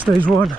stage one.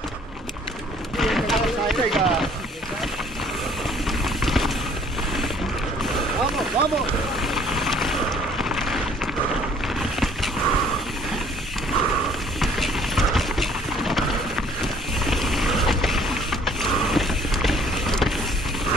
Vamos,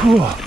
vamos.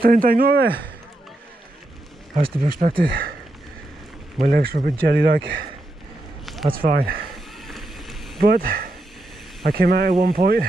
Treinta y nueve. As to be expected. My legs were a bit jelly like. That's fine. But I came out at one point.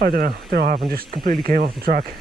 I don't know, don't know what happened, just completely came off the track.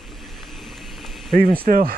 Even still,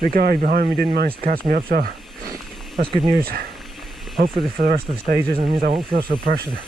the guy behind me didn't manage to catch me up, so that's good news. Hopefully for the rest of the stages, and it means I won't feel so pressured.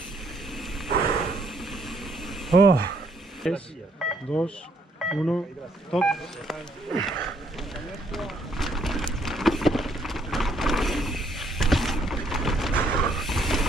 Oh, Dos, uno,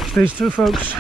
stage two, folks.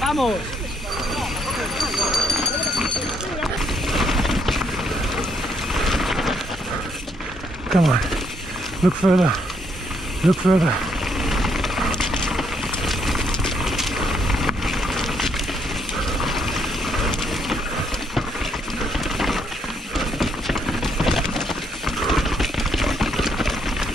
Vamos. Come on, look further, look further.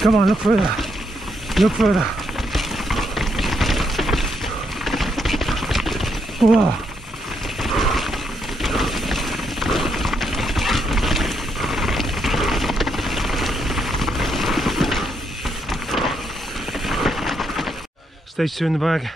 Come on, look further. Look further. Whoa. Stage two in the bag.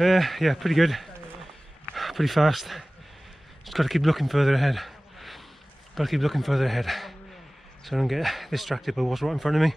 Uh, yeah, pretty good. Pretty fast. Just got to keep looking further ahead. Got to keep looking further ahead so I don't get distracted by what's right in front of me.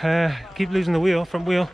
Uh, keep losing the wheel, front wheel.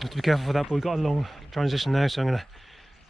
Have to be careful for that, but we've got a long transition now, so I'm gonna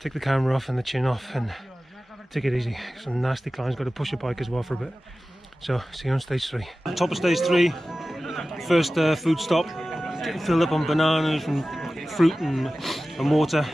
take the camera off and the chin off and take it easy. Some nasty climbs, got to push your bike as well for a bit. So see you on stage three. Top of stage three, first uh, food stop. Getting filled up on bananas and fruit and, and water.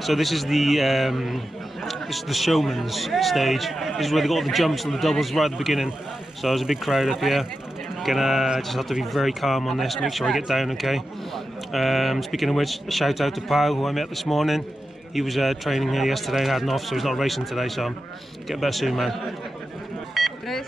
So this is the um, this is the showman's stage. This is where they got all the jumps and the doubles right at the beginning. So there's a big crowd up here. Gonna just have to be very calm on this, make sure I get down okay. Um, speaking of which, shout out to Pau, who I met this morning. He was uh, training here yesterday and had an off, so he's not racing today, so get better soon, man. Tres,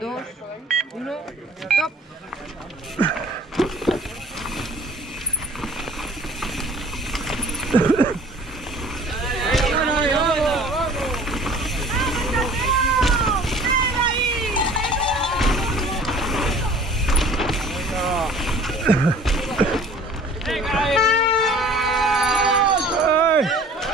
dos, uno, stop. Huh?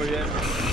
Muy bien.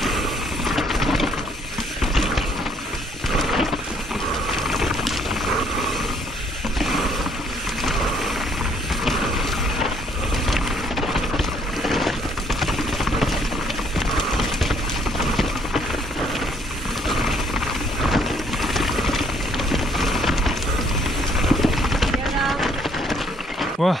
Well,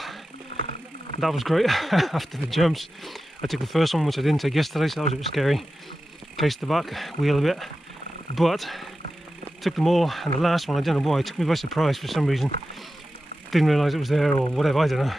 that was great after the jumps. I took the first one, which I didn't take yesterday, so that was a bit scary. Placed the back wheel a bit, but took them all. And the last one, I don't know why, it took me by surprise for some reason. Didn't realise it was there or whatever, I don't know.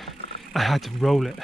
I had to roll it.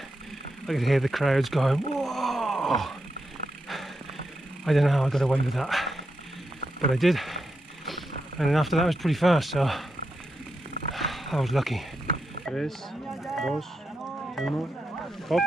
I could hear the crowds going, whoa, I don't know how I got away with that, but I did. And then after that, was pretty fast, so I was lucky. 3, 2, 1, top.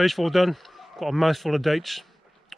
Stage four done. Got a mouthful of dates.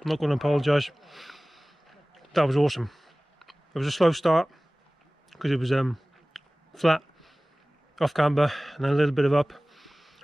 I'm not going to apologise. That was awesome. It was a slow start because it was um, flat, off camber, and then a little bit of up.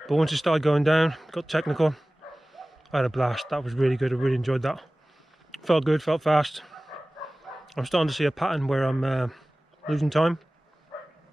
But once it started going down, got technical. I had a blast. That was really good. I really enjoyed that. Felt good. Felt fast. I'm starting to see a pattern where I'm uh, losing time.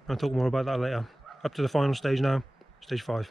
I'll talk more about that later. Up to the final stage now, stage five.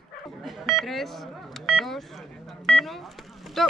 Tres, dos, uno, stop.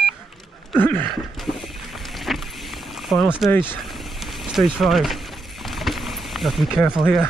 Final stage, stage five. Have to be careful here.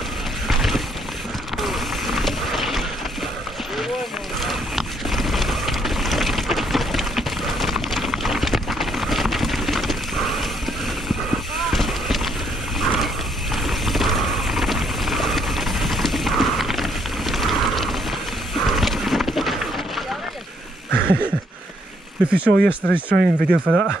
If you saw yesterday's training video for that,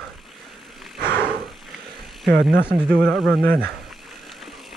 it had nothing to do with that run then.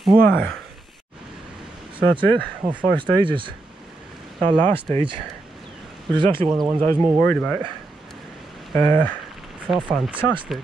Wow. So that's it, all five stages. That last stage, which is actually one of the ones I was more worried about, uh, felt fantastic.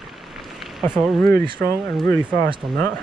I felt really strong and really fast on that,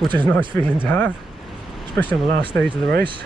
which is a nice feeling to have, especially on the last stage of the race.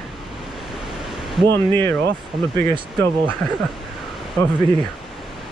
One near off on the biggest double of the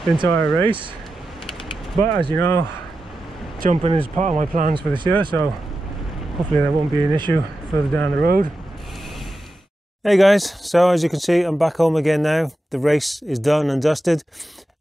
entire race. But as you know, jumping is part of my plans for this year, so hopefully that won't be an issue further down the road. Hey guys, so as you can see, I'm back home again now. The race is done and dusted,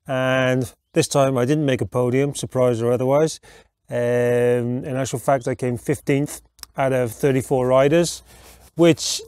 and this time I didn't make a podium, surprise or otherwise. Um, in actual fact, I came 15th out of 34 riders, which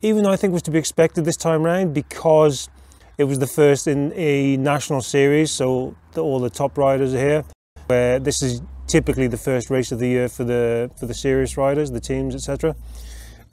even I think was to be expected this time round because it was the first in a national series, so the, all the top riders are here. Where this is typically the first race of the year for the for the serious riders, the teams, etc.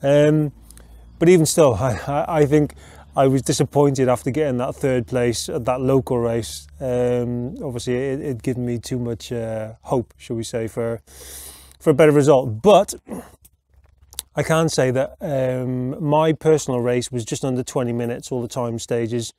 Um, but even still, I, I, think I was disappointed after getting that third place at that local race. Um, obviously, it, it given me too much uh, hope, shall we say, for for a better result. But I can say that um, my personal race was just under 20 minutes, all the time stages,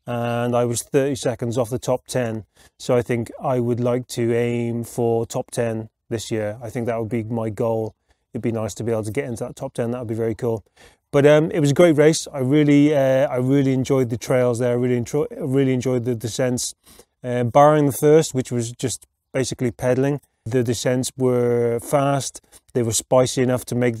and I was 30 seconds off the top 10. So I think I would like to aim for top 10 this year. I think that would be my goal. It'd be nice to be able to get into that top 10. That would be very cool. But um, it was a great race. I really, uh, I really enjoyed the trails there. I really, really enjoyed the descents. Uh, barring the first, which was just basically pedaling, The descents were fast, they were spicy enough to make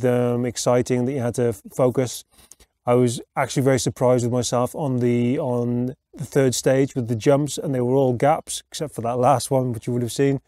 them exciting that you had to focus. I was actually very surprised with myself on the on the third stage with the jumps, and they were all gaps except for that last one, which you would have seen.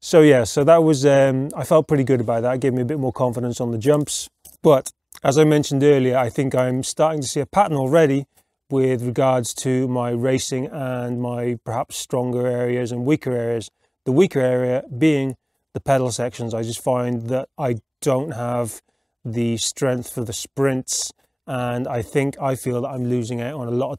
So yeah, so that was um, I felt pretty good about that. It gave me a bit more confidence on the jumps. But as I mentioned earlier, I think I'm starting to see a pattern already with regards to my racing and my perhaps stronger areas and weaker areas. The weaker area being the pedal sections. I just find that I don't have the strength for the sprints and I think I feel that I'm losing out on a lot of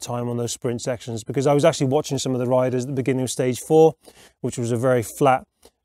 time on those sprint sections because I was actually watching some of the riders at the beginning of stage four, which was a very flat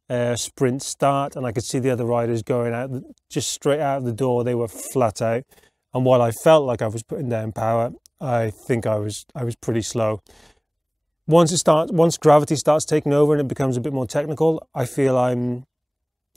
uh, sprint start, and I could see the other riders going out just straight out of the door. They were flat out, and while I felt like I was putting down power, I think I was I was pretty slow. Once it starts, once gravity starts taking over and it becomes a bit more technical, I feel I'm,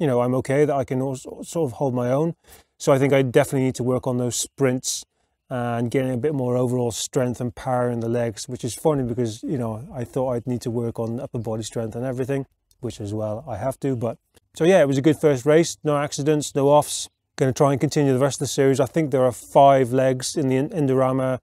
you know, I'm okay that I can also sort of hold my own. So I think I definitely need to work on those sprints and getting a bit more overall strength and power in the legs, which is funny because, you know, I thought I'd need to work on upper body strength and everything, which as well I have to. But so yeah, it was a good first race, no accidents, no offs. Going to try and continue the rest of the series. I think there are five legs in the Endurama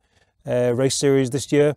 uh, race series this year.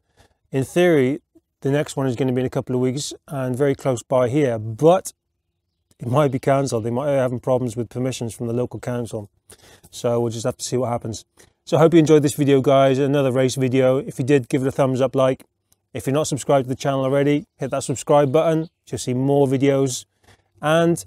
In theory, the next one is going to be in a couple of weeks and very close by here, but it might be cancelled. They might be having problems with permissions from the local council. So we'll just have to see what happens. So I hope you enjoyed this video guys, another race video. If you did, give it a thumbs up like. If you're not subscribed to the channel already, hit that subscribe button. You'll see more videos. And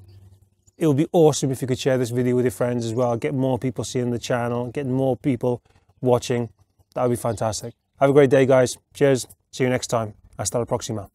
it would be awesome if you could share this video with your friends as well. Get more people seeing the channel, get more people watching. That would be fantastic. Have a great day guys. Cheers. See you next time. Hasta la próxima.